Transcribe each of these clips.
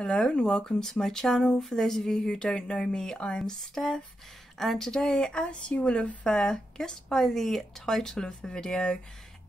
Hello and welcome to my channel. For those of you who don't know me, I'm Steph and today, as you will have uh, guessed by the title of the video,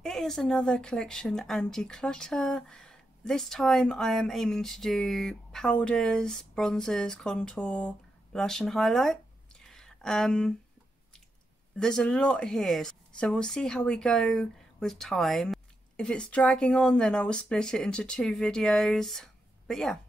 it is another collection and declutter. This time I am aiming to do powders, bronzers, contour, blush and highlight. Um, there's a lot here, so we'll see how we go with time. If it's dragging on, then I will split it into two videos. But yeah,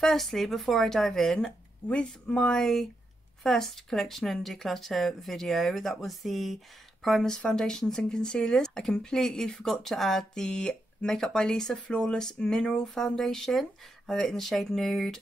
firstly, before I dive in, with my first collection and declutter video, that was the primers, foundations and concealers. I completely forgot to add the Makeup by Lisa Flawless Mineral Foundation. I have it in the shade Nude.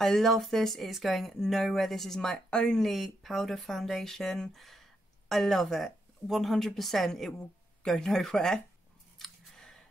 I love this, it's going nowhere. This is my only powder foundation. I love it. 100% it will go nowhere.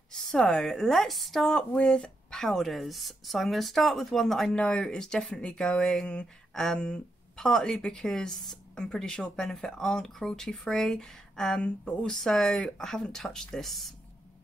So let's start with powders. So I'm going to start with one that I know is definitely going, um, partly because I'm pretty sure Benefit aren't cruelty free, um, but also I haven't touched this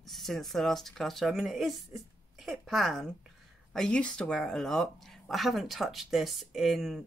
since the last declutter. I mean it is it's hit pan. I used to wear it a lot, but I haven't touched this in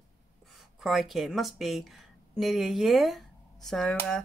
crikey, it must be nearly a year. So uh,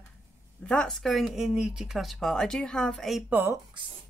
that's going in the declutter part. I do have a box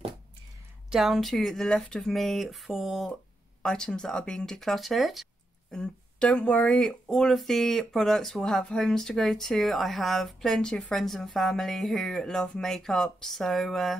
down to the left of me for items that are being decluttered. And don't worry, all of the products will have homes to go to. I have plenty of friends and family who love makeup, so uh,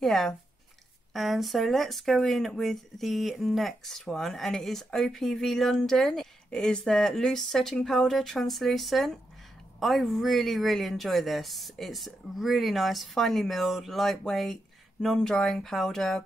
yeah. And so let's go in with the next one, and it is OPV London. It is their loose setting powder, translucent. I really, really enjoy this. It's really nice, finely milled, lightweight, non-drying powder.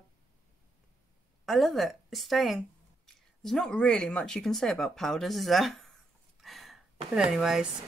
I love it. It's staying. There's not really much you can say about powders, is there? but anyways.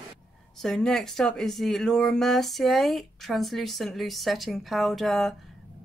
So next up is the Laura Mercier Translucent Loose Setting Powder.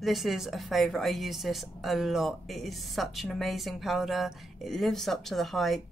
This is a favourite. I use this a lot. It is such an amazing powder. It lives up to the hype.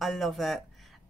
I love it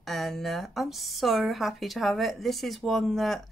and uh, I'm so happy to have it. This is one that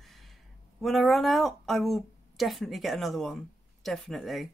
when I run out I will definitely get another one, definitely.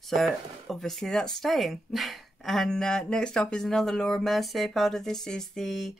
So obviously that's staying. and uh, next up is another Laura Mercier powder. This is the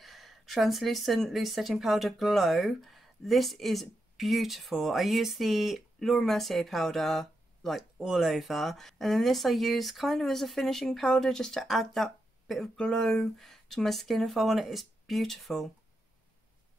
Translucent Loose Setting Powder Glow. This is beautiful. I use the Laura Mercier powder like all over and then this I use kind of as a finishing powder just to add that bit of glow to my skin if I want it. It's beautiful.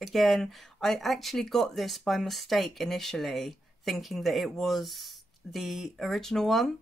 Again, I actually got this by mistake initially, thinking that it was the original one.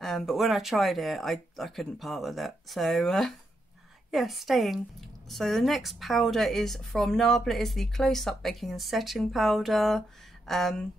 Um, but when I tried it, I, I couldn't part with it. So, uh, yeah, staying. So the next powder is from Nabla, is the Close Up Baking and Setting Powder. Um,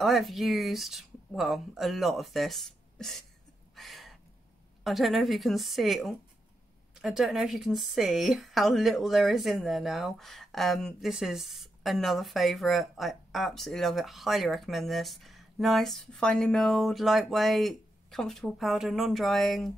I have used, well, a lot of this. I don't know if you can see, oh, I don't know if you can see how little there is in there now. Um, this is another favourite. I absolutely love it. Highly recommend this. Nice, finely milled, lightweight, comfortable powder, non-drying.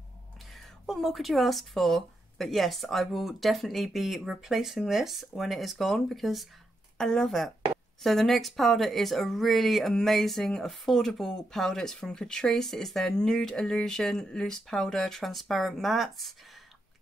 What more could you ask for? But yes, I will definitely be replacing this when it is gone because I love it. So the next powder is a really amazing, affordable powder. It's from Catrice. It is their Nude Illusion Loose Powder Transparent Mattes.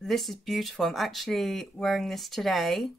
This is beautiful. I'm actually wearing this today.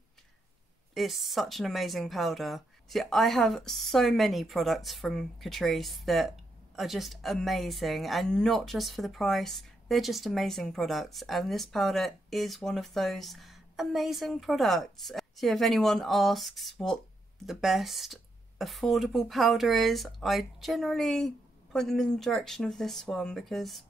It's such an amazing powder. See, I have so many products from Catrice that are just amazing and not just for the price. They're just amazing products and this powder is one of those amazing products. So if anyone asks what the best affordable powder is, I generally point them in the direction of this one because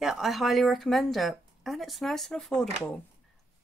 yeah, I highly recommend it and it's nice and affordable.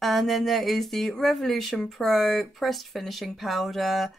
And then there is the Revolution Pro Pressed Finishing Powder.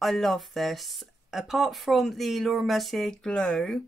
I love this. Apart from the Laura Mercier Glow,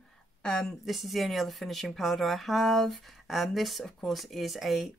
um, this is the only other finishing powder I have. Um, this, of course, is a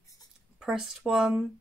pressed one.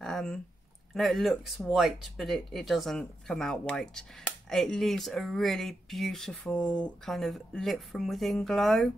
Um, I know it looks white, but it, it doesn't come out white. It leaves a really beautiful kind of lit from within glow.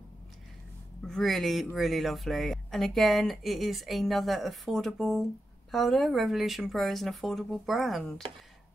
Really, really lovely. And again, it is another affordable powder. Revolution Pro is an affordable brand.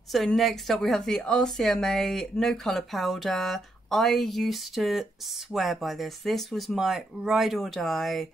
So next up we have the RCMA No Colour Powder. I used to swear by this. This was my ride or die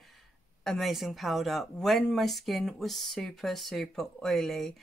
amazing powder when my skin was super, super oily.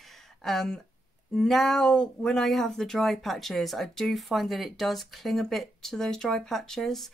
Um, now, when I have the dry patches, I do find that it does cling a bit to those dry patches.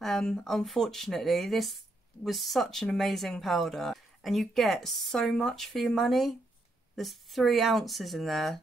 Um, unfortunately, this was such an amazing powder and you get so much for your money. There's three ounces in there.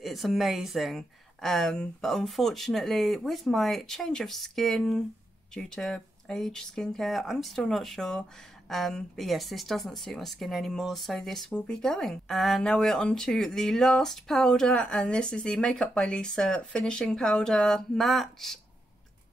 It's amazing. Um, but unfortunately, with my change of skin due to age skincare, I'm still not sure. Um, but yes, this doesn't suit my skin anymore, so this will be going. And now we're on to the last powder, and this is the Makeup by Lisa Finishing Powder Matte.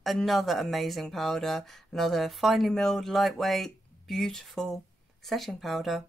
Another amazing powder, another finely milled, lightweight, beautiful setting powder.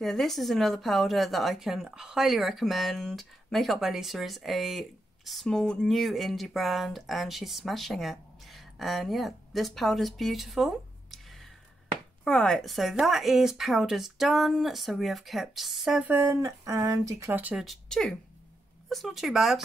Yeah, this is another powder that I can highly recommend. Makeup by Lisa is a small new indie brand and she's smashing it. And yeah, this powder's beautiful. Right, so that is powders done. So we have kept seven and decluttered two. That's not too bad.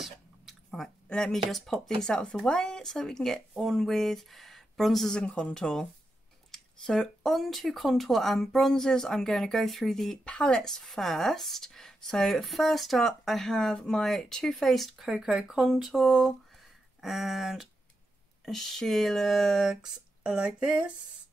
Right, let me just pop these out of the way so we can get on with bronzers and contour. So on to contour and bronzers, I'm going to go through the palettes first. So first up, I have my Too Faced Cocoa Contour and she looks like this.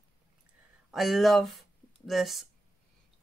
I love this.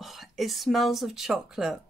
Oh, it smells of chocolate.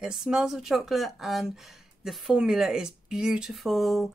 It smells of chocolate and the formula is beautiful.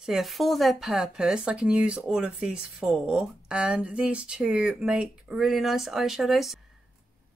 So yeah, for their purpose, I can use all of these four and these two make really nice eyeshadows.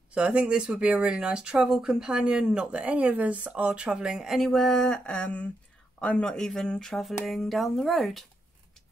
So I think this would be a really nice travel companion, not that any of us are travelling anywhere. Um, I'm not even travelling down the road,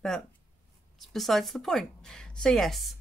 but it's besides the point. So yes,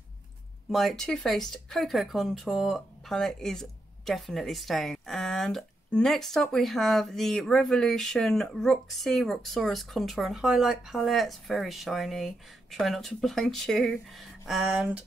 my Too Faced Cocoa Contour palette is definitely staying. And next up we have the Revolution Roxy Roxxsaurus Contour and Highlight palette. It's very shiny. Try not to blind you. And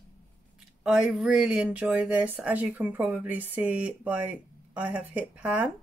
I really enjoy this. As you can probably see by I have hit pan.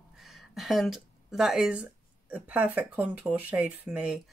And that is a perfect contour shade for me.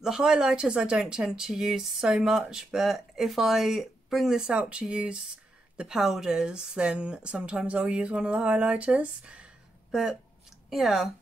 The highlighters I don't tend to use so much, but if I bring this out to use the powders, then sometimes I'll use one of the highlighters. But yeah,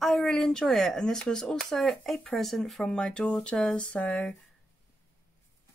I really enjoy it. And this was also a present from my daughter, so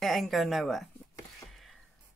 it ain't going nowhere.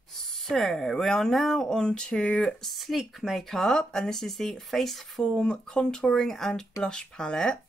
So we are now on to Sleek Makeup, and this is the Face Form Contouring and Blush Palette.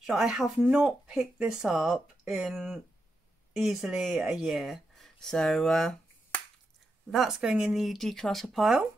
So I have not picked this up in easily a year. So uh, that's going in the declutter pile.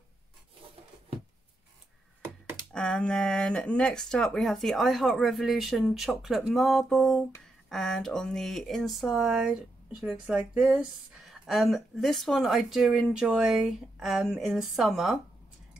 And then next up we have the I Heart Revolution Chocolate Marble. And on the inside it looks like this. Um, this one I do enjoy um, in the summer.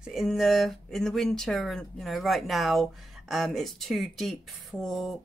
In the in the winter and you know right now um, it's too deep for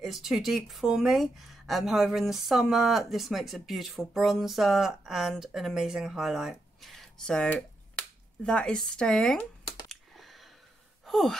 it's too deep for me. Um, however, in the summer, this makes a beautiful bronzer and an amazing highlight. So that is staying. Whew.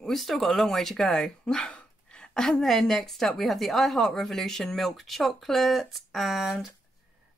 We've still got a long way to go. and then next up, we have the I Heart Revolution Milk Chocolate. And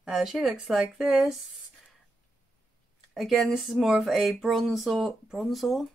uh, she looks like this. Again, this is more of a bronzer. Bronzer?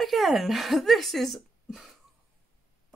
Again, this is...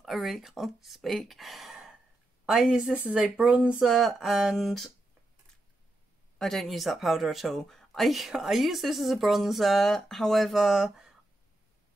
I really can't speak. I use this as a bronzer and I don't use that powder at all. I, I use this as a bronzer, however,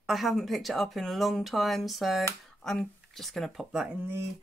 I haven't picked it up in a long time, so I'm just going to pop that in the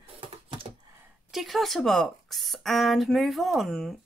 declutter box and move on.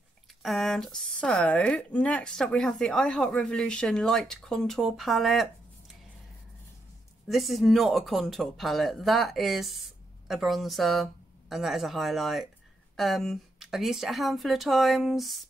And so, next up we have the I Heart Revolution Light Contour Palette this is not a contour palette. That is a bronzer and that is a highlight. Um, I've used it a handful of times.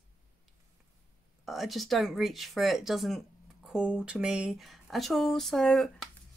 I just don't reach for it. It doesn't call to me at all. So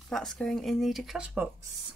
that's going in the declutter box.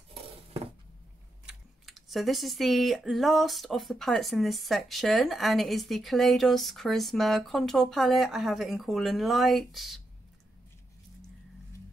So this is the last of the palettes in this section and it is the Kaleidos Charisma Contour Palette. I have it in Cool and Light.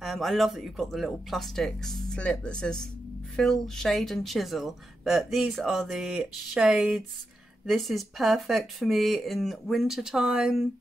Um, I love that you've got the little plastic slip that says fill, shade and chisel. But these are the shades. This is perfect for me in winter time.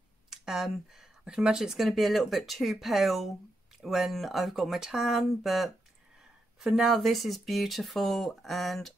Um, I can imagine it's going to be a little bit too pale when I've got my tan, but for now this is beautiful and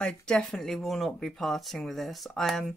I definitely will not be parting with this. I am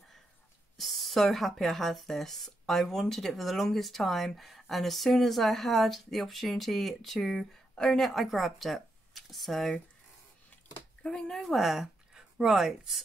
so happy I had this. I wanted it for the longest time and as soon as I had the opportunity to own it, I grabbed it. So, going nowhere. Right,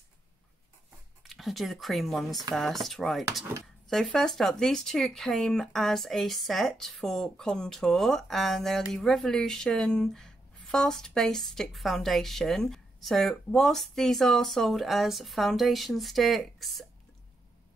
I'll do the cream ones first. Right, so first up, these two came as a set for contour and they are the Revolution Fast Base Stick Foundation. So whilst these are sold as foundation sticks,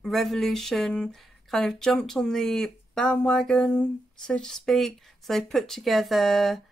Revolution kind of jumped on the bandwagon, so to speak. So they put together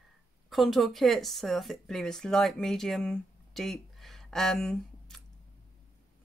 contour kits, so I think, believe it's light, medium, deep. Um,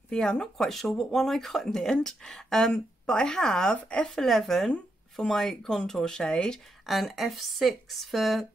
but yeah, I'm not quite sure what one I got in the end. Um, but I have F11 for my contour shade and F6 for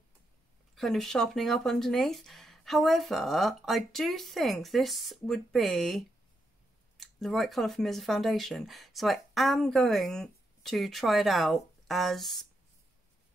kind of sharpening up underneath. However, I do think this would be the right colour for me as a foundation. So I am going to try it out as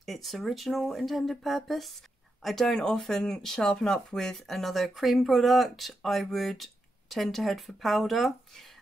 its original intended purpose. I don't often sharpen up with another cream product. I would tend to head for powder.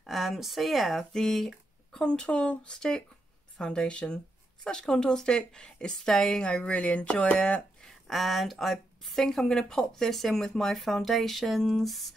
Um, so yeah, the contour stick, foundation slash contour stick is staying. I really enjoy it. And I think I'm going to pop this in with my foundations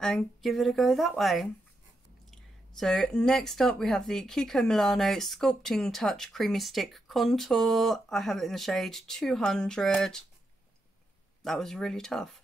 and give it a go that way. So next up we have the Kiko Milano Sculpting Touch Creamy Stick Contour. I have it in the shade 200. That was really tough.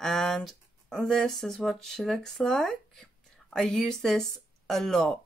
And this is what she looks like. I use this a lot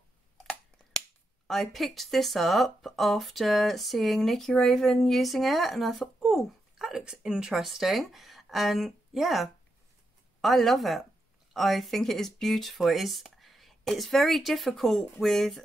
I picked this up after seeing Nikki Raven using it and I thought, oh, that looks interesting. And yeah, I love it. I think it is beautiful. It is, it's very difficult with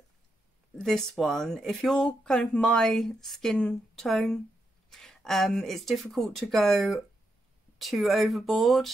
this one. If you're kind of my skin tone, um, it's difficult to go too overboard.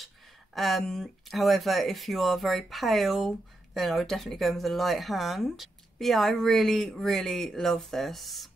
Um, however, if you are very pale, then I would definitely go with a light hand. But yeah, I really, really love this.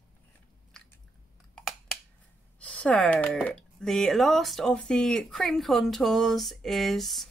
So, the last of the cream contours is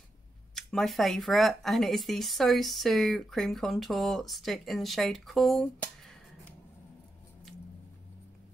my favourite and it is the Sosu Cream Contour Stick in the shade Cool.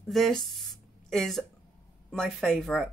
This is my favourite.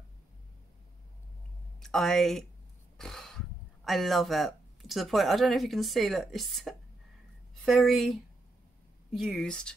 I I love it to the point I don't know if you can see look it's very used.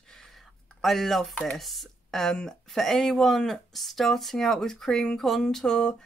I love this. Um, for anyone starting out with cream contour,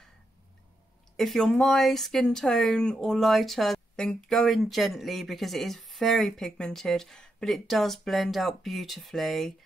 if you're my skin tone or lighter, then go in gently because it is very pigmented, but it does blend out beautifully.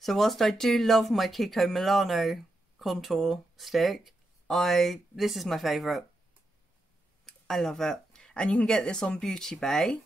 So whilst I do love my Kiko Milano contour stick, I this is my favourite. I love it. And you can get this on Beauty Bay.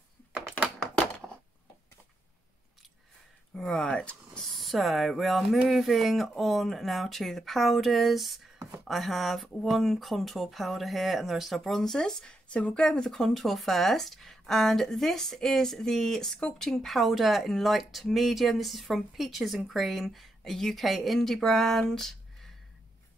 Right, so we are moving on now to the powders. I have one contour powder here and the rest are bronzers. So we'll go with the contour first. And this is the Sculpting Powder in light to medium. This is from Peaches and Cream, a UK indie brand.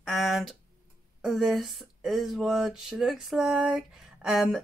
And this is what she looks like. Um,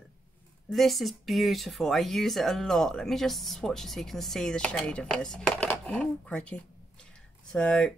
this is beautiful. I use it a lot. Let me just swatch it so you can see the shade of this. Oh, crikey. So,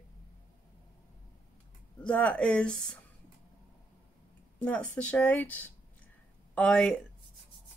that is, that's the shade. I,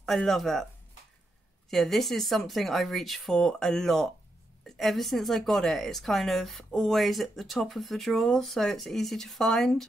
I love it. Yeah, this is something I reach for a lot. Ever since I got it, it's kind of always at the top of the drawer, so it's easy to find,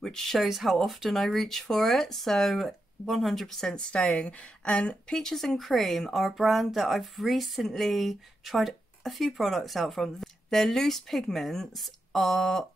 which shows how often I reach for it. So 100% staying. And Peaches and Cream are a brand that I've recently tried a few products out from. Their loose pigments are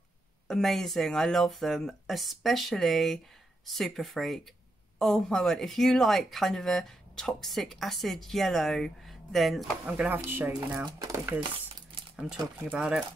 amazing. I love them, especially Super Freak. Oh my word, if you like kind of a toxic acid yellow, then I'm going to have to show you now because I'm talking about it.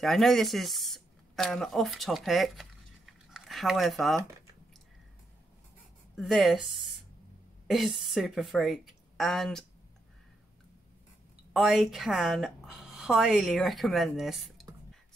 So I know this is um, off topic. However, this is super freak and I can highly recommend this.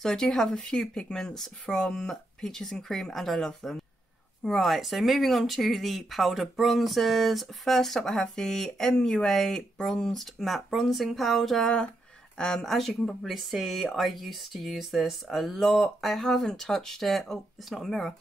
So I do have a few pigments from Peaches and Cream and I love them. Right, so moving on to the powder bronzers. First up I have the MUA Bronzed Matte Bronzing Powder. Um, as you can probably see, I used to use this a lot. I haven't touched it. Oh, it's not a mirror.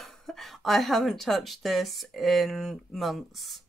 I haven't touched this in months.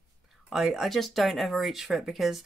I, I just don't ever reach for it because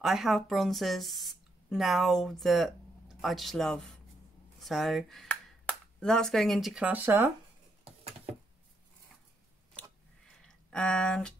I have bronzers now that I just love. So that's going in declutter. And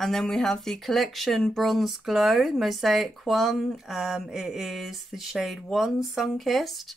and then we have the Collection Bronze Glow Mosaic one. Um, it is the shade 1 Sunkissed.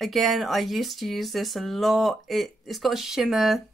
Again, I used to use this a lot. It, it's got a shimmer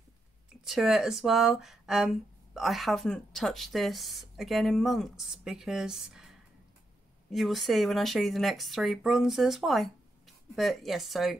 to it as well. Um, I haven't touched this again in months because you will see when I show you the next three bronzers why. But yes, so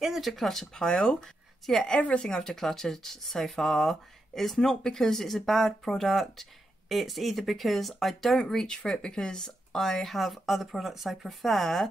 in the declutter pile, so yeah, everything I've decluttered so far it's not because it's a bad product, it's either because I don't reach for it because I have other products I prefer,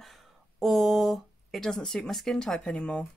or it doesn't suit my skin type anymore.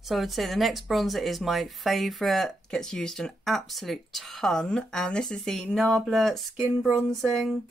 So I would say the next bronzer is my favourite, gets used an absolute ton, and this is the Nabla Skin Bronzing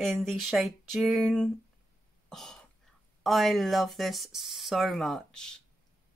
in the shade June. Oh, I love this so much,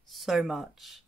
so much.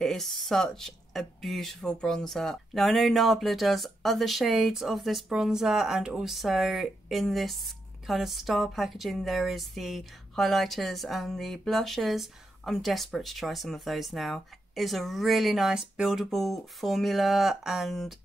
It is such a beautiful bronzer. Now I know Nabla does other shades of this bronzer and also in this kind of star packaging there is the highlighters and the blushes. I'm desperate to try some of those now. It's a really nice buildable formula and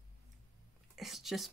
it's just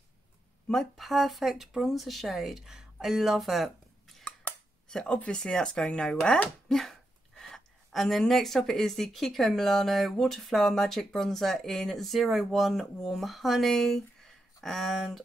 my perfect bronzer shade. I love it. So obviously that's going nowhere. And then next up is the Kiko Milano Waterflower Magic Bronzer in 01 Warm Honey. And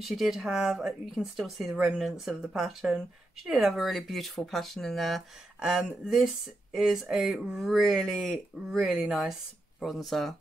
she did have, uh, you can still see the remnants of the pattern. She did have a really beautiful pattern in there. Um, this is a really, really nice bronzer.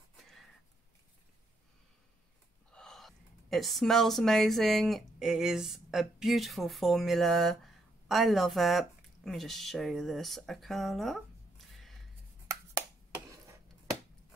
It smells amazing. It is a beautiful formula. I love it. Let me just show you this a colour.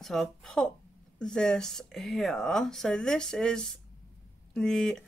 So I'll pop this here. So this is the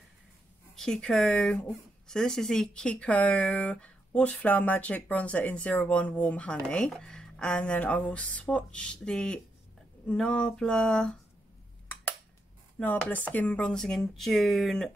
Kiko, so this is the Kiko Waterflower Magic Bronzer in 01 Warm Honey. And then I will swatch the Nabla, Nabla Skin Bronzing in June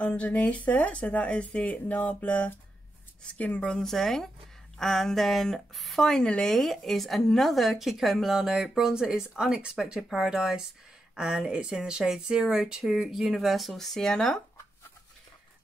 underneath it. So that is the Nabla Skin Bronzing. And then finally is another Kiko Milano bronzer is Unexpected Paradise and it's in the shade 02 Universal Sienna.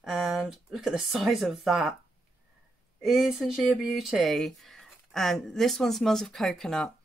And look at the size of that. Isn't she a beauty? And this one smells of coconut.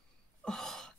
Oh,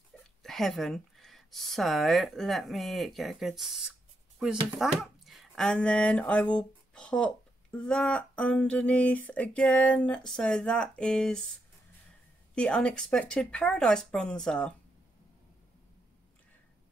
heaven. So let me get a good squeeze of that. And then I will pop that underneath again. So that is the Unexpected Paradise bronzer.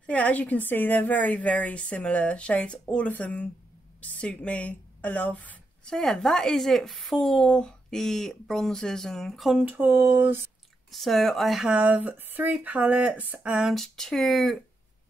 So yeah, as you can see, they're very, very similar shades. All of them suit me. I love. So yeah, that is it for the bronzers and contours. So I have three palettes and two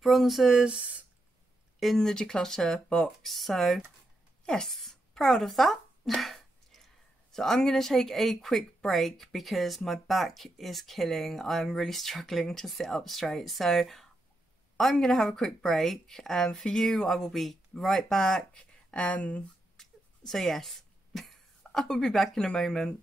bronzers in the declutter box. So yes, proud of that. so I'm going to take a quick break because my back is killing. I'm really struggling to sit up straight. So I'm going to have a quick break. Um, for you, I will be right back. Um, so yes, I will be back in a moment.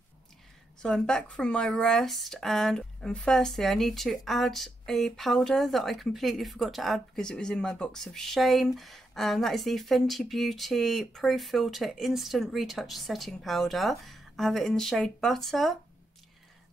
So I'm back from my rest and, and firstly I need to add a powder that I completely forgot to add because it was in my box of shame and that is the Fenty Beauty Pro Filt'r Instant Retouch Setting Powder. I have it in the shade Butter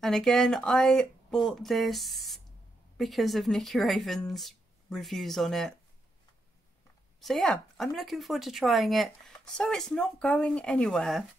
and again I bought this because of Nicky Raven's reviews on it. So yeah, I'm looking forward to trying it so it's not going anywhere.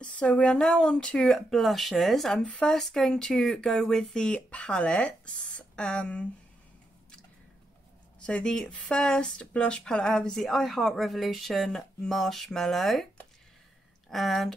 So we are now on to blushes. I'm first going to go with the palettes. Um, so the first blush palette I have is the I Heart Revolution Marshmallow. And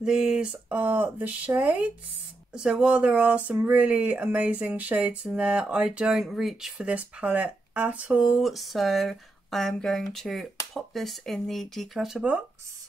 these are the shades. So while there are some really amazing shades in there, I don't reach for this palette at all. So I am going to pop this in the declutter box.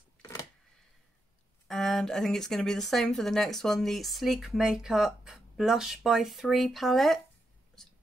And I think it's going to be the same for the next one, the Sleek Makeup Blush by 3 palette,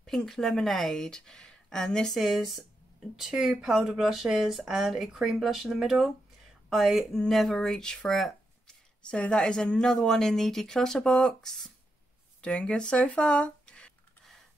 Pink Lemonade. And this is two powder blushes and a cream blush in the middle. I never reach for it. So that is another one in the declutter box. Doing good so far.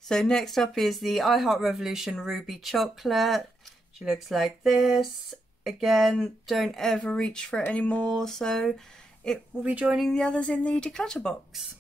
So next up is the I Heart Revolution Ruby Chocolate. She looks like this. Again, don't ever reach for it anymore, so it will be joining the others in the declutter box.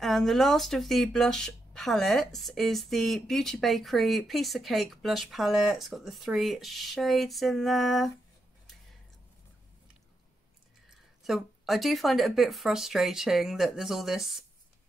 And the last of the blush palettes is the Beauty Bakery Piece of Cake blush palette. It's got the three shades in there. So I do find it a bit frustrating that there's all this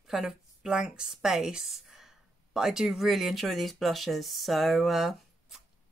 kind of blank space. But I do really enjoy these blushes. So, uh,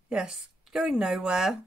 yes, going nowhere.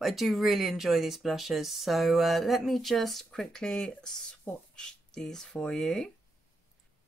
I do really enjoy these blushes. So uh, let me just quickly swatch these for you.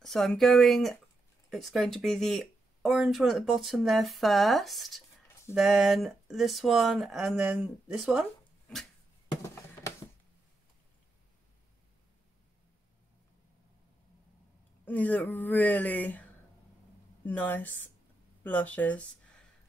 So I'm going, it's going to be the orange one at the bottom there first. Then this one and then this one. These are really nice blushes.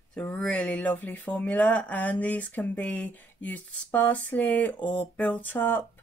It's a really lovely formula and these can be used sparsely or built up.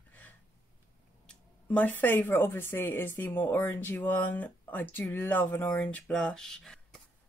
My favourite obviously is the more orangey one. I do love an orange blush.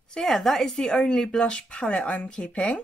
So yeah, that is the only blush palette I'm keeping.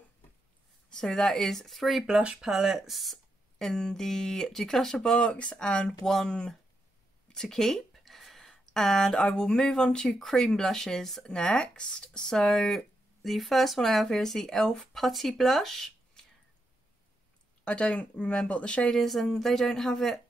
So that is three blush palettes in the declutter box and one to keep and I will move on to cream blushes next. So the first one I have here is the e.l.f. Putty Blush. I don't remember what the shade is and they don't have it,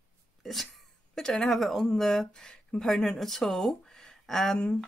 they don't have it on the component at all. Um,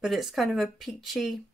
but it's kind of a peachy,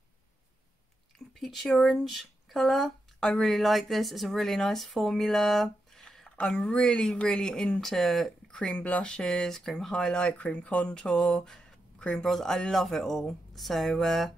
peachy orange colour. I really like this, it's a really nice formula. I'm really, really into cream blushes, cream highlight, cream contour, cream bronze. I love it all. So uh,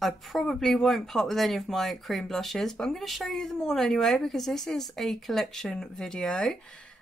I probably won't part with any of my cream blushes, but I'm going to show you them all anyway because this is a collection video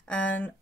and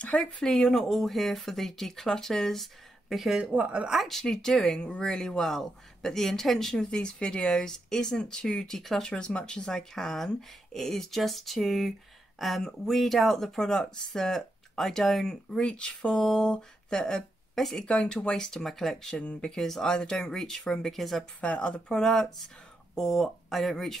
hopefully you're not all here for the declutters because well I'm actually doing really well but the intention of these videos isn't to declutter as much as I can it is just to um, weed out the products that I don't reach for that are basically going to waste in my collection because I either don't reach for them because I prefer other products or I don't reach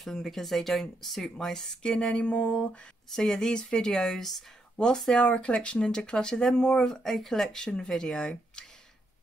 for them because they don't suit my skin anymore. So yeah, these videos, whilst they are a collection and declutter, they're more of a collection video.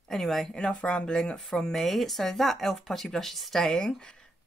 Anyway, enough rambling from me. So that e.l.f. Putty Blush is staying.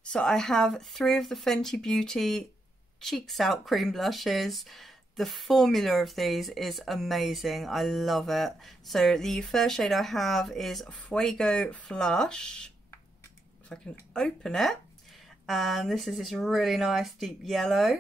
So I have three of the Fenty Beauty Cheeks Out cream blushes. The formula of these is amazing. I love it. So the first shade I have is Fuego Flush. If I can open it. And this is this really nice deep yellow.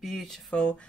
Beautiful.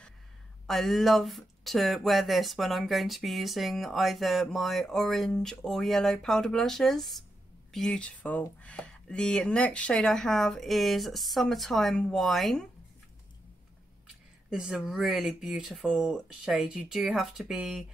I love to wear this when I'm going to be using either my orange or yellow powder blushes. Beautiful. The next shade I have is Summertime Wine. This is a really beautiful shade. You do have to be,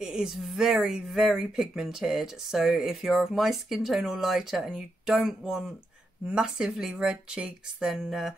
it is very, very pigmented. So if you're of my skin tone or lighter and you don't want massively red cheeks, then uh,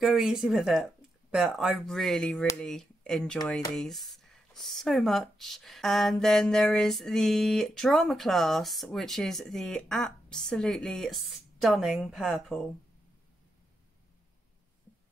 go easy with it. But I really, really enjoy these so much. And then there is the drama class, which is the absolutely stunning purple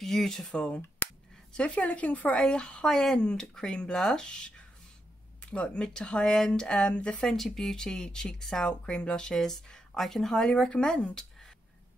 beautiful. So if you're looking for a high-end cream blush, like mid to high end. Um, the Fenty Beauty Cheeks Out cream blushes I can highly recommend.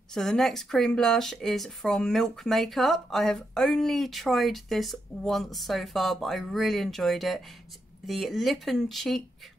So the next cream blush is from Milk Makeup. I have only tried this once so far, but I really enjoyed it. It's the Lip and Cheek,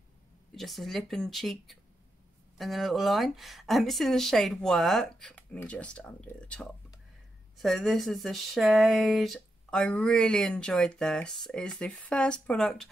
it just says Lip and Cheek and then a little line. Um, it's in the shade Work. Let me just undo the top. So this is the shade. I really enjoyed this. It is the first product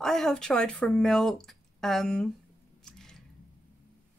I have tried from Milk. Um,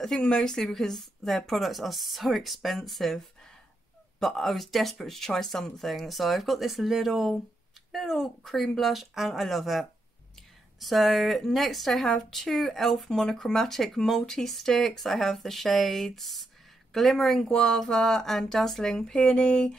I think mostly because their products are so expensive, but I was desperate to try something. So I've got this little, little cream blush and I love it. So next I have two e.l.f. monochromatic multi-sticks. I have the shades Glimmering Guava and Dazzling Peony.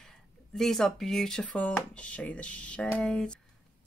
These are beautiful. Show you the shades.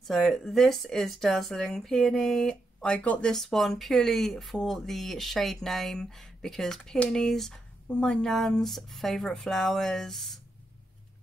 So this is Dazzling Peony. I got this one purely for the shade name because peonies were my nan's favourite flowers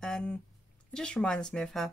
and it just reminds me of her.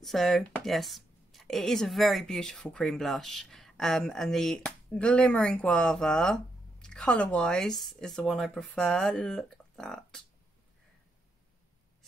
So yes, it is a very beautiful cream blush um, and the Glimmering Guava colour wise is the one I prefer. Look at that.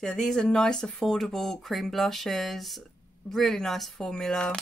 So yeah, these are nice affordable cream blushes, really nice formula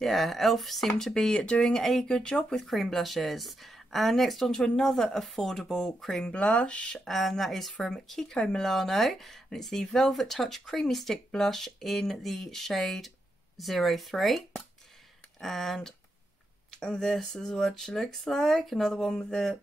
yeah, e.l.f. seem to be doing a good job with cream blushes. And next on to another affordable cream blush, and that is from Kiko Milano, and it's the Velvet Touch Creamy Stick Blush in the shade 03. And, and this is what she looks like, another one with the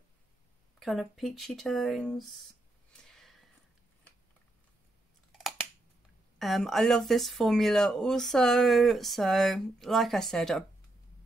kind of peachy tones. Um, I love this formula also. So, like I said, I,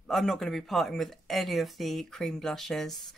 I'm not going to be parting with any of the cream blushes.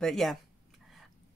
But yeah,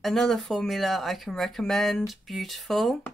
another formula I can recommend, beautiful.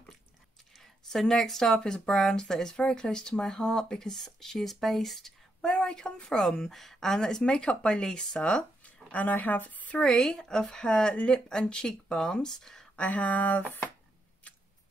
So next up is a brand that is very close to my heart because she is based where I come from. And that is Makeup by Lisa. And I have three of her lip and cheek balms. I have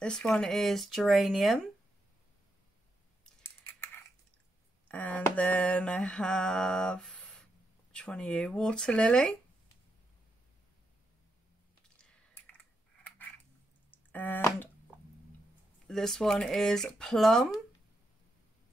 this one is geranium. And then I have, which one are you? Water lily. And this one is plum.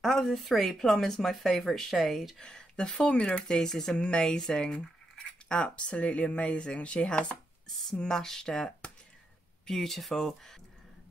Out of the three, plum is my favourite shade. The formula of these is amazing. Absolutely amazing. She has smashed it. Beautiful.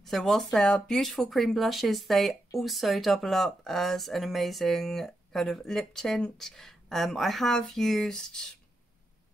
So whilst they are beautiful cream blushes, they also double up as an amazing kind of lip tint. Um, I have used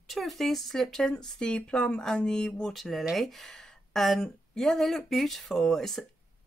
two of these lip tints, the Plum and the Water Lily. And yeah, they look beautiful. It's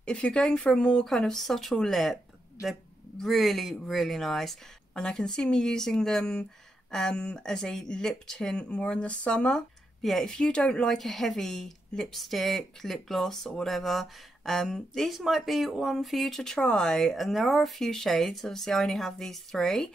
If you're going for a more kind of subtle lip, they're really, really nice. And I can see me using them um, as a lip tint more in the summer yeah, if you don't like a heavy lipstick, lip gloss or whatever, um, these might be one for you to try. And there are a few shades, obviously I only have these three,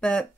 but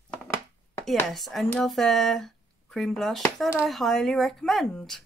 yes, another cream blush that I highly recommend.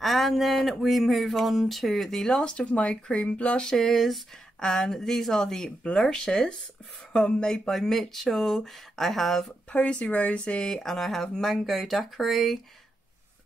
And then we move on to the last of my cream blushes, and these are the blushes from Made by Mitchell. I have Posy Rosy and I have Mango Daiquiri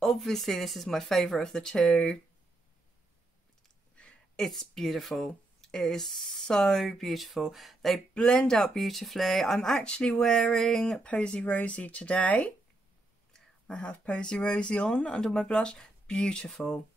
obviously this is my favourite of the two. It's beautiful. It is so beautiful. They blend out beautifully. I'm actually wearing Posy Rosy today. I have Posy Rosy on under my blush. Beautiful.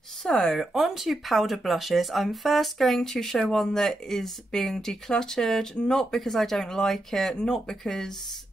So, on to powder blushes. I'm first going to show one that is being decluttered, not because I don't like it, not because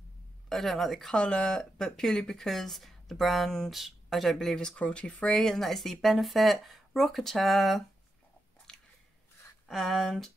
I don't like the colour, but purely because the brand I don't believe is cruelty free, and that is the Benefit Rockateur. And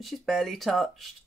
she's barely touched.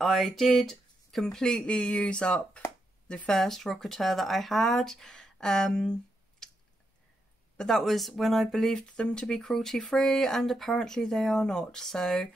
I did completely use up the first Rockateur that I had. Um, but that was when I believed them to be cruelty free and apparently they are not. So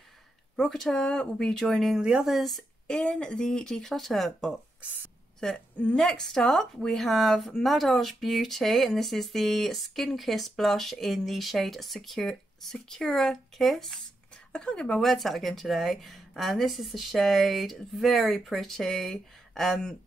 Rockateur will be joining the others in the declutter box. So next up we have Madaj Beauty and this is the Skin Kiss blush in the shade Secure, Secura Kiss. I can't get my words out again today. And this is the shade, very pretty. Um,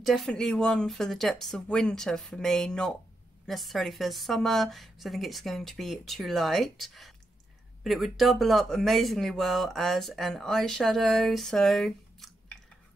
definitely one for the depths of winter for me, not necessarily for summer, because I think it's going to be too light. But it would double up amazingly well as an eyeshadow, so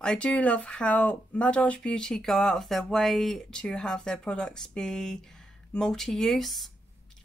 I do love how Madaj Beauty go out of their way to have their products be multi-use.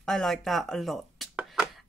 I like that a lot.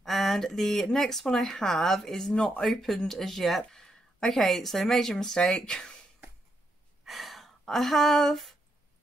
And the next one I have is not opened as yet. Okay, so major mistake. I have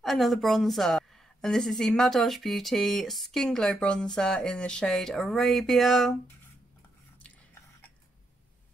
another bronzer. And this is the Madaj Beauty Skin Glow Bronzer in the shade Arabia.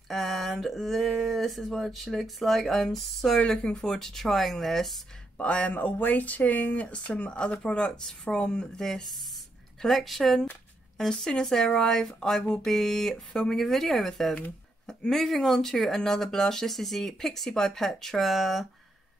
And this is what she looks like. I'm so looking forward to trying this. But I am awaiting some other products from this collection and as soon as they arrive I will be filming a video with them. Moving on to another blush, this is the Pixi by Petra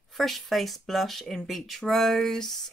Fresh Face Blush in Beach Rose.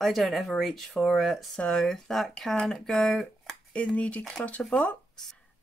I don't ever reach for it so that can go in the declutter box.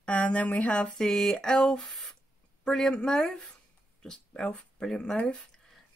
And then we have the e.l.f. Brilliant Mauve, just e.l.f. Brilliant Mauve.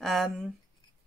Um,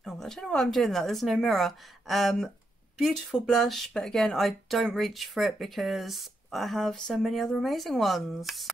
oh, I don't know why I'm doing that, there's no mirror. Um, beautiful blush, but again, I don't reach for it because I have so many other amazing ones.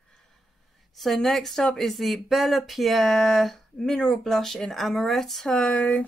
So next up is the Bellapierre Mineral Blush in Amaretto.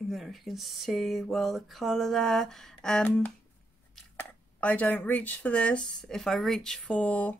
I don't know if you can see well the colour there. Um, I don't reach for this. If I reach for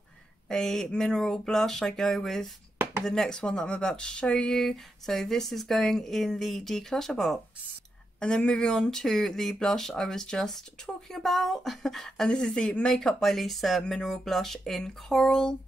a mineral blush, I go with the next one that I'm about to show you. So this is going in the declutter box. And then moving on to the blush I was just talking about. and this is the Makeup by Lisa Mineral Blush in Coral.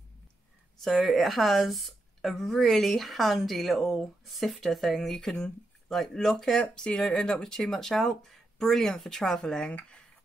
So it has a really handy little sifter thing. You can like lock it so you don't end up with too much out. Brilliant for travelling.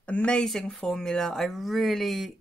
Amazing formula. I really,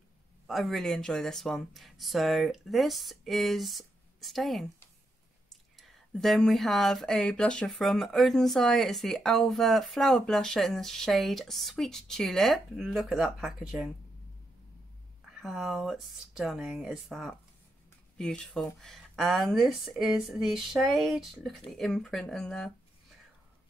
I really enjoy this one. So this is staying. Then we have a blusher from Oden's Eye. It's the Alva Flower Blusher in the shade Sweet Tulip. Look at that packaging. How stunning is that? Beautiful. And this is the shade. Look at the imprint in there.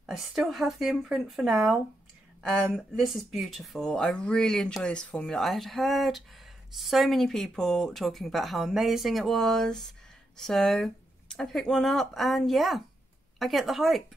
I still have the imprint for now. Um, this is beautiful. I really enjoy this formula. I had heard so many people talking about how amazing it was. So I picked one up and yeah, I get the hype.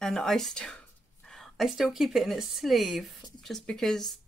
And I still I still keep it in its sleeve just because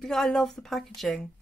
because I love the packaging.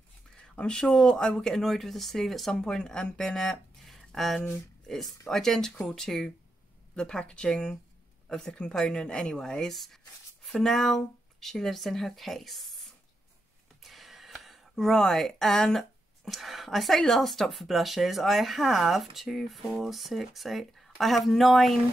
I'm sure I will get annoyed with the sleeve at some point and bin it and it's identical to the packaging of the component anyways. For now, she lives in her case. Right, and I say last up for blushes. I have two, four, six, eight. I have nine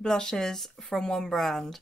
blushes from one brand.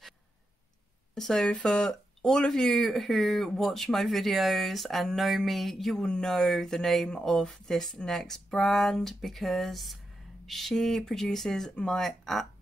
So for all of you who watch my videos and know me, you will know the name of this next brand because she produces my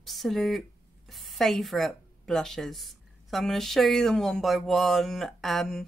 absolute favourite blushes. So I'm going to show you them one by one. Um,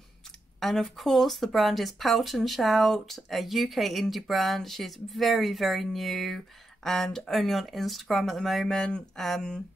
and of course, the brand is Pout and Shout, a UK indie brand. She's very, very new and only on Instagram at the moment. Um,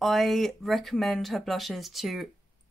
I recommend her blushes to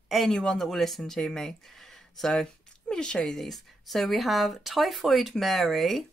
anyone that will listen to me. So let me just show you these. So we have Typhoid Mary.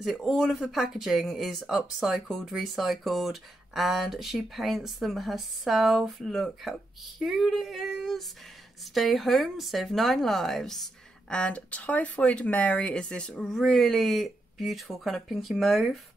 So all of the packaging is upcycled, recycled, and she paints them herself. Look how cute it is. Stay Home, Save Nine Lives. And Typhoid Mary is this really beautiful kind of pinky mauve.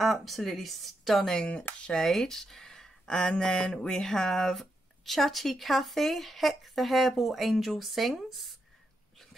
Absolutely stunning shade. And then we have Chatty Cathy, Heck the Hairball Angel Sings.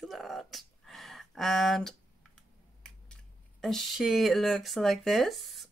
Look at that. And she looks like this.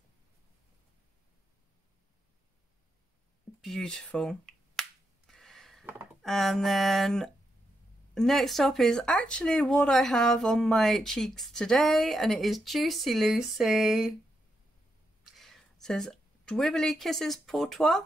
Beautiful. And then next up is actually what I have on my cheeks today and it is Juicy Lucy. It says Dwibbly Kisses pour toi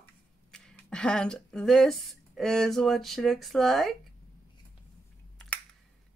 and this is what she looks like.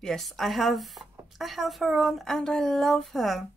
Yes, I have I have her on and I love her.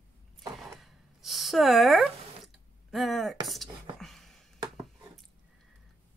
So, next.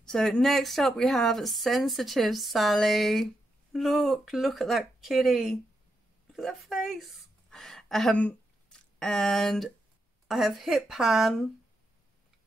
So next up we have Sensitive Sally. Look, look at that kitty. Look at that face. Um, and I have Hip Pan.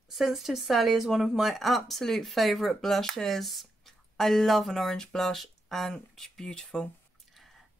Sensitive Sally is one of my absolute favourite blushes. I love an orange blush and it's beautiful.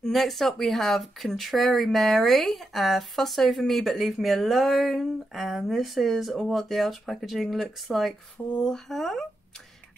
Next up we have Contrary Mary, uh, Fuss Over Me But Leave Me Alone. And this is what the outer packaging looks like for her.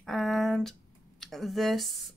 And this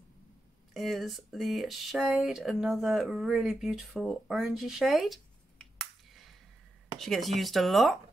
is the shade, another really beautiful orangey shade. She gets used a lot.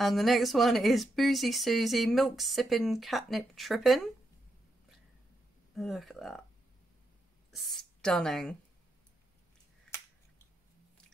And the next one is Boozy Susie, Milk Sipping, Catnip Tripping. Look at that. Stunning.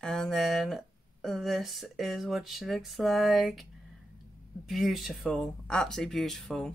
And then this is what she looks like. Beautiful, absolutely beautiful.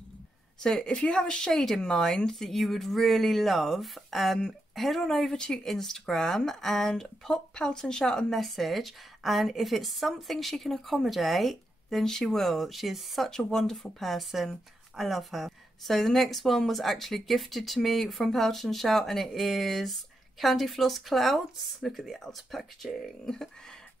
So if you have a shade in mind that you would really love, um, head on over to Instagram and pop and Shout a message. And if it's something she can accommodate, then she will. She is such a wonderful person. I love her. So the next one was actually gifted to me from and Shout and it is Candy Floss Clouds. Look at the outer packaging.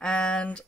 and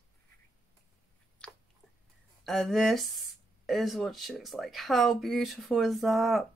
uh, this is what she looks like. How beautiful is that?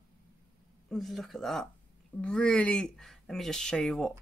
Look at that. Really, let me just show you what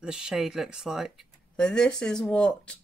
the shade looks like. So this is what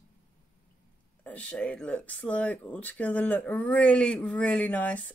shade looks like all together. Look, really, really nice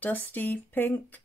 dusty pink.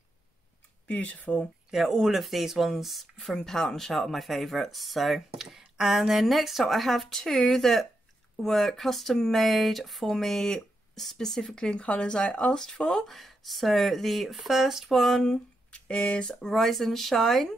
Beautiful yeah, all of these ones from Pout and Shout are my favourites. So, and then next up I have two that were custom made for me specifically in colours I asked for. So the first one is Rise and Shine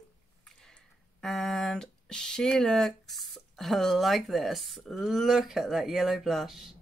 and she looks like this. Look at that yellow blush.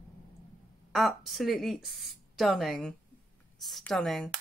Absolutely stunning. Stunning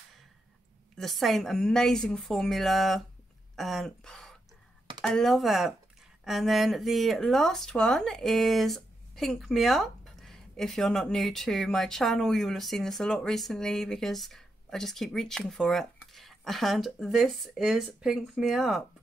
the same amazing formula and I love it. And then the last one is Pink Me Up. If you're not new to my channel, you will have seen this a lot recently because I just keep reaching for it. And this is Pink Me Up.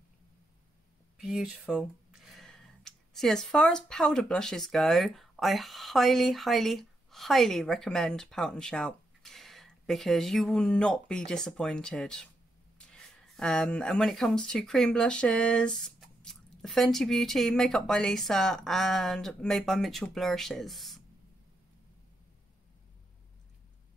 Beautiful. See, as far as powder blushes go, I highly, highly, highly recommend Pout and Shout because you will not be disappointed. Um, and when it comes to cream blushes, the Fenty Beauty, Makeup by Lisa and Made by Mitchell Blushes.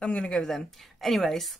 I'm going to go with them. Anyways,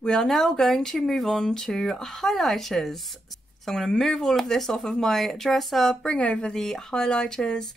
we are now going to move on to highlighters. So I'm going to move all of this off of my dresser, bring over the highlighters,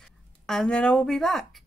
and then I will be back.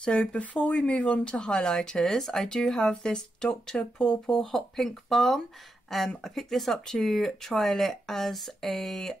So before we move on to highlighters, I do have this Dr. Pawpaw Hot Pink Balm. Um, I picked this up to trial it as a,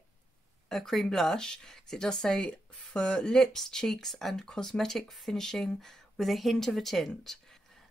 a cream blush because it does say for lips, cheeks and cosmetic finishing with a hint of a tint.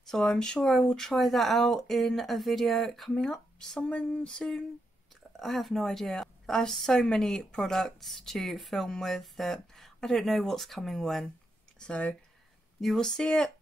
So I'm sure I will try that out in a video coming up somewhere soon. I have no idea. I have so many products to film with that I don't know what's coming when. So you will see it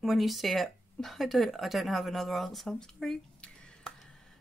when you see it. I don't I don't have another answer, I'm sorry.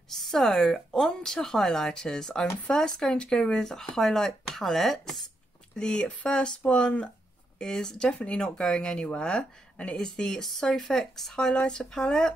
So, on to highlighters. I'm first going to go with highlight palettes. The first one is definitely not going anywhere and it is the Soph X highlighter palette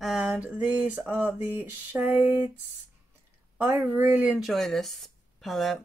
and these are the shades. I really enjoy this palette.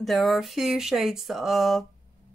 There are a few shades that are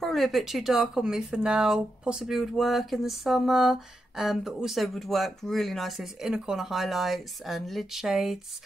probably a bit too dark on me for now, possibly would work in the summer, um, but also would work really nicely as inner corner highlights and lid shades.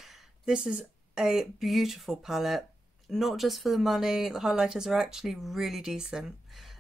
This is a beautiful palette, not just for the money, the highlighters are actually really decent.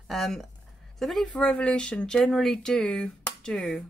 Um, I believe Revolution generally do do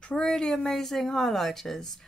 pretty amazing highlighters.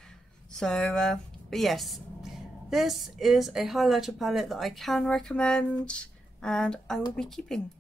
So, uh, but yes, this is a highlighter palette that I can recommend and I will be keeping.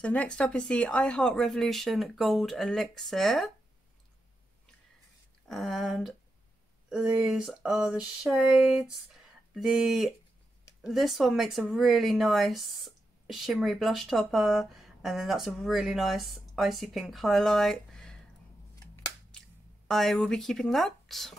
So next up is the I Heart Revolution Gold Elixir. And these are the shades. The This one makes a really nice shimmery blush topper and then that's a really nice icy pink highlight. I will be keeping that.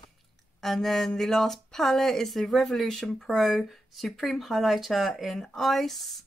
And then the last palette is the Revolution Pro Supreme Highlighter in Ice.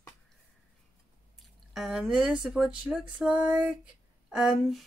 And this is what she looks like. Um,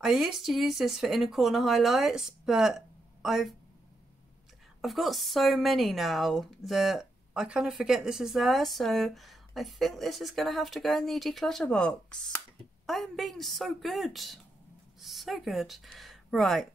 I used to use this for inner corner highlights, but I've I've got so many now that I kind of forget this is there. So I think this is going to have to go in the declutter box. I am being so good. So good. Right.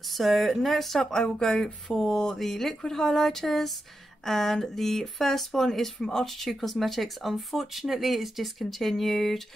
So next up I will go for the liquid highlighters and the first one is from Arttitude Cosmetics. Unfortunately it's discontinued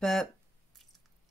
but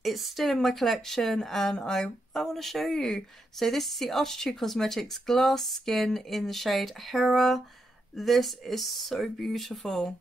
it's still in my collection and I, I want to show you. So this is the Arttitude Cosmetics Glass Skin in the shade Hera. This is so beautiful.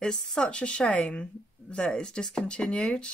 It's such a shame that it's discontinued.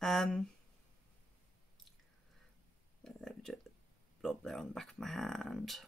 Um, let me just blob there on the back of my hand.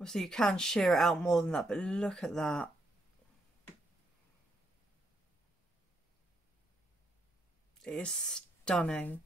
Obviously you can shear it out more than that, but look at that. It is stunning.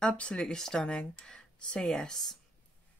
Absolutely stunning. So yes,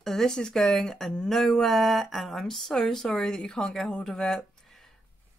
this is going nowhere and I'm so sorry that you can't get hold of it.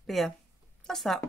But yeah, that's that.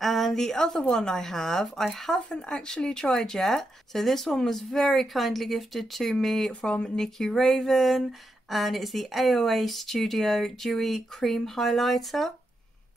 And the other one I have, I haven't actually tried yet. So this one was very kindly gifted to me from Nikki Raven and it's the AOA Studio Dewy Cream Highlighter.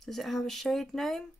Does it have a shade name?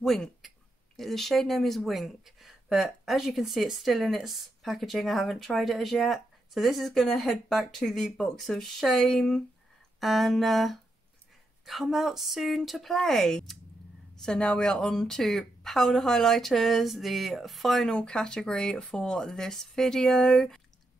Wink. The shade name is Wink. But as you can see, it's still in its packaging. I haven't tried it as yet. So this is going to head back to the box of shame and uh, come out soon to play. So now we are on to powder highlighters, the final category for this video.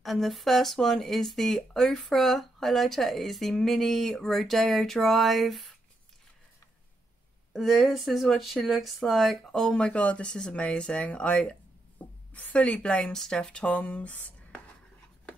And the first one is the Ofra highlighter. It is the Mini Rodeo Drive. This is what she looks like. Oh my god, this is amazing. I fully blame Steph Toms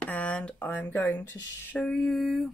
and I'm going to show you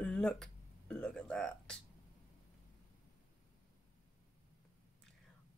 look look at that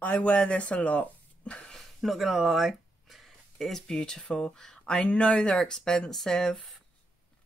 I wear this a lot not gonna lie it is beautiful I know they're expensive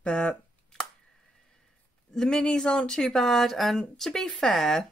but the minis aren't too bad and to be fair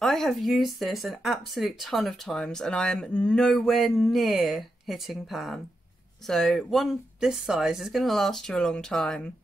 I have used this an absolute ton of times and I am nowhere near hitting pan. So one this size is going to last you a long time.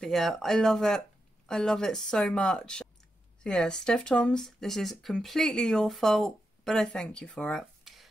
But yeah, I love it. I love it so much. So yeah, Steph Toms, this is completely your fault, but I thank you for it.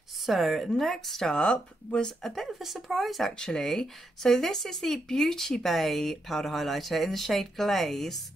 So next up was a bit of a surprise actually. So this is the Beauty Bay powder highlighter in the shade Glaze.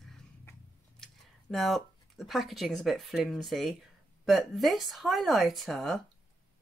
Now the packaging is a bit flimsy, but this highlighter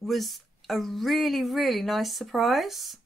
was a really, really nice surprise.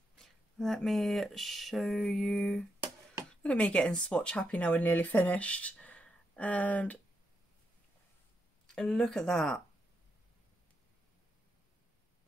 Let me show you. Look at me getting swatch happy now we're nearly finished. And look at that.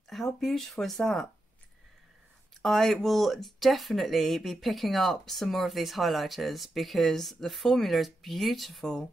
How beautiful is that? I will definitely be picking up some more of these highlighters because the formula is beautiful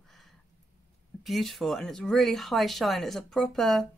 beautiful and it's really high shine. It's a proper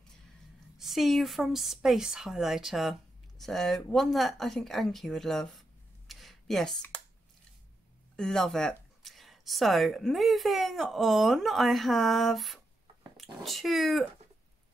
see you from space highlighter. So one that I think Anki would love. Yes, love it. So moving on, I have two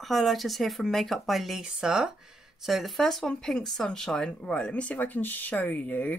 highlighters here from Makeup by Lisa. So the first one, Pink Sunshine. Right, let me see if I can show you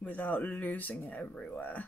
without losing it everywhere.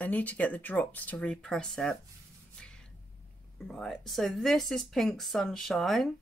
I need to get the drops to repress it. Right, so this is Pink Sunshine.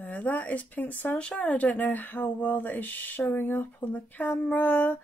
So that is Pink Sunshine. I don't know how well that is showing up on the camera.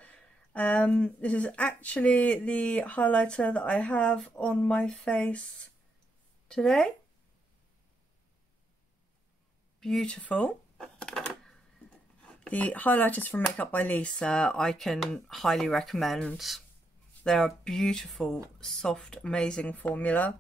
Um, this is actually the highlighter that I have on my face today. beautiful. The highlighters from Makeup by Lisa I can highly recommend. They're a beautiful, soft, amazing formula.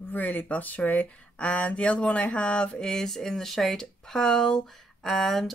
Really buttery. And the other one I have is in the shade Pearl. And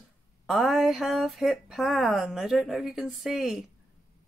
I have hit pan. I don't know if you can see.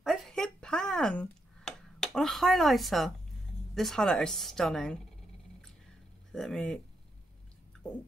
I've hit pan on a highlighter. This highlighter is stunning. Let me... Oh.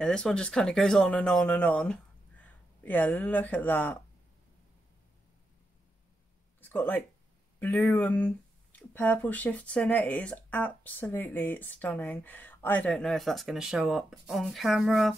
Yeah, this one just kind of goes on and on and on. Yeah, look at that. It's got like blue and purple shifts in it. It is absolutely stunning. I don't know if that's going to show up on camera.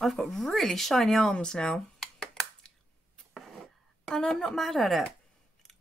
I've got really shiny arms now. And I'm not mad at it.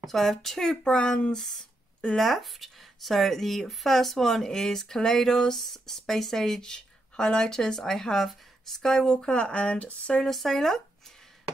So I have two brands left. So the first one is Kaleidos Space Age highlighters. I have Skywalker and Solar Sailor.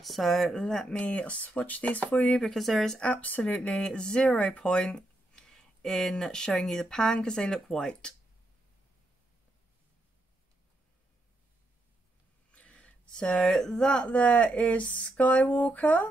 So let me swatch these for you because there is absolutely zero point in showing you the pan because they look white. So that there is Skywalker.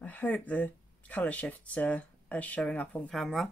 I hope the colour shifts are, are showing up on camera.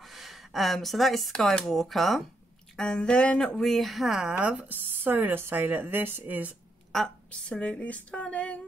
Um, so that is Skywalker. And then we have Solar Sailor. This is absolutely stunning.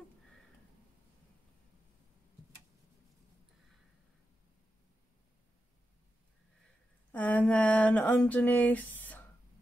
And then underneath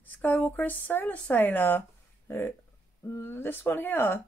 Skywalker is Solar Sailor. Uh, this one here,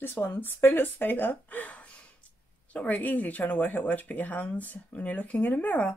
this one, Solar Sailor. It's not very easy trying to work out where to put your hands when you're looking in a mirror.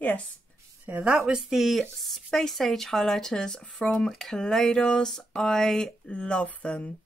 Yes, so that was the Space Age highlighters from Kaleidos. I love them.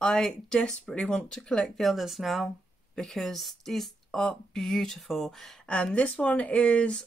I desperately want to collect the others now because these are beautiful. Um, this one is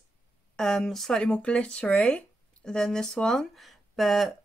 um, slightly more glittery than this one, but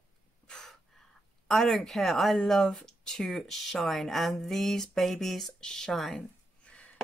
I don't care. I love to shine and these babies shine.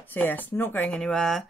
So yes, not going anywhere.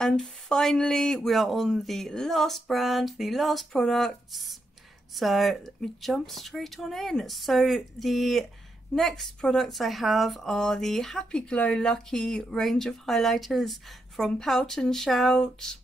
And finally, we are on the last brand, the last products. So let me jump straight on in. So the next products I have are the Happy Glow Lucky range of highlighters from Pout and Shout.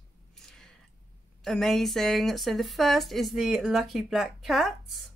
Amazing. So the first is the Lucky Black Cat.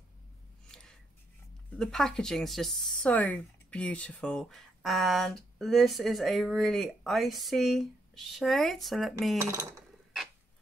The packaging is just so beautiful. And this is a really icy shade. So let me,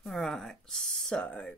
all right, so.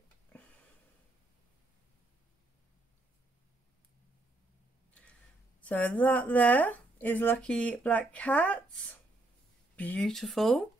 So that there is Lucky Black Cat. Beautiful.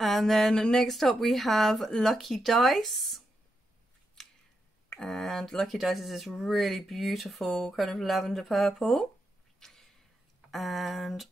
And then next up we have Lucky Dice. And Lucky Dice is this really beautiful kind of lavender purple. And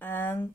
and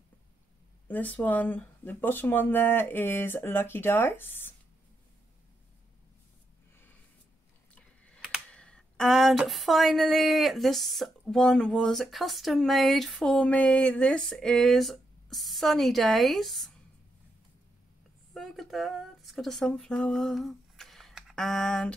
this one the bottom one there is lucky dice. And finally this one was custom made for me. This is sunny days. Look at that it's got a sunflower. And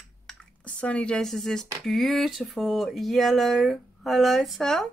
sunny days is this beautiful yellow highlighter.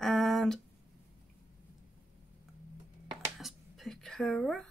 And her.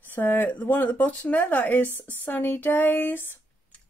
So the one at the bottom there, that is Sunny Days.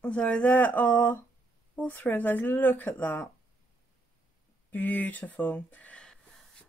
So there are all three of those. Look at that. Beautiful.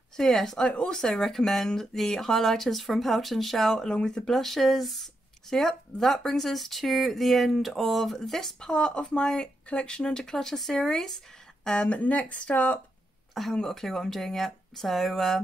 So yes, I also recommend the highlighters from Pout and Shout along with the blushes. So yep, that brings us to the end of this part of my collection and declutter series. Um, next up, I haven't got a clue what I'm doing yet, so uh,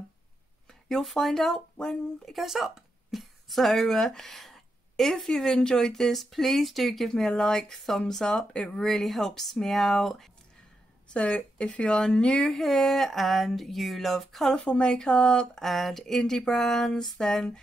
you'll find out when it goes up. so uh, if you've enjoyed this, please do give me a like, thumbs up. It really helps me out. So if you are new here and you love colourful makeup and indie brands, then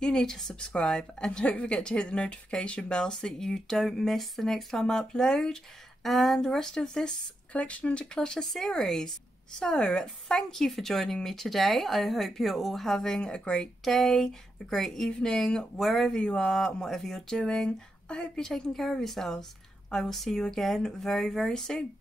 you need to subscribe and don't forget to hit the notification bell so that you don't miss the next time I upload and the rest of this collection and declutter series. So, thank you for joining me today. I hope you're all having a great day, a great evening, wherever you are and whatever you're doing. I hope you're taking care of yourselves. I will see you again very, very soon.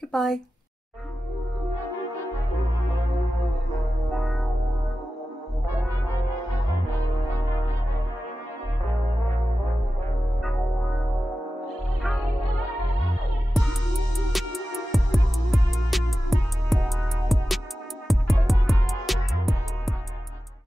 Goodbye.